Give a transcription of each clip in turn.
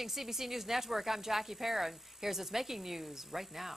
CBC News Network, I'm Jackie Perrin. Here's what's making news right now.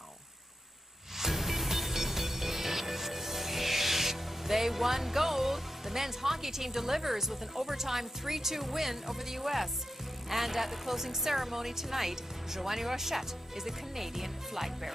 They won gold. The men's hockey team delivers with an overtime 3-2 win over the U.S. And at the closing ceremony tonight, Joanie Rochette is the Canadian flag bearer.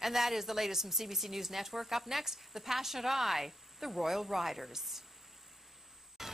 And that is the latest from CBC News Network. Up next, the passionate eye, the Royal Riders.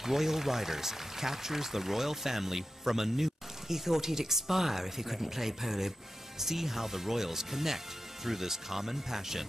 Royal Riders captures the royal family from a new. He thought he'd expire if he couldn't play polo. See how the royals connect through this common passion.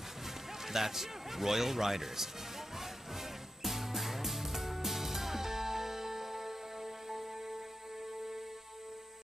That's Royal Riders,